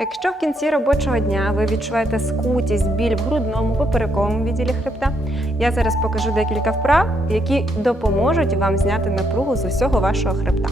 Якщо в кінці робочого дня ви відчуваєте скутість, біль в грудному, поперековому відділі хребта, я зараз покажу декілька вправ, які допоможуть вам зняти напругу з усього вашого хребта.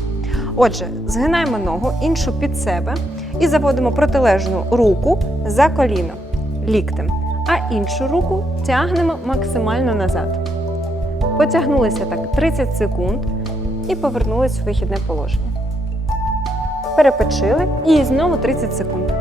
Отже, згинаємо ногу, іншу під себе і заводимо протилежну руку за коліно ліктем, а іншу руку тягнемо максимально назад. Потягнулися так 30 секунд і повернулись в вихідне положення. Перепечили і знову 30 секунд.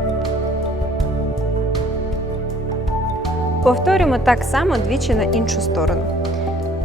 Повторюємо так само двічі на іншу сторону.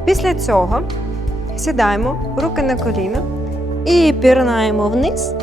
Після цього сідаємо руки на коліна і пірнаємо вниз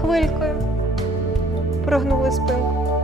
хвилькою. Прогнули спинку.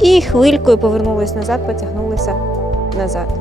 І хвилькою повернулись назад, потягнулися назад.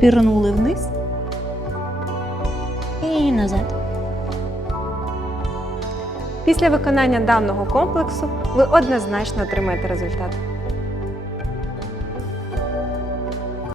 Пірнули вниз і назад. Після виконання даного комплексу ви однозначно отримаєте результат.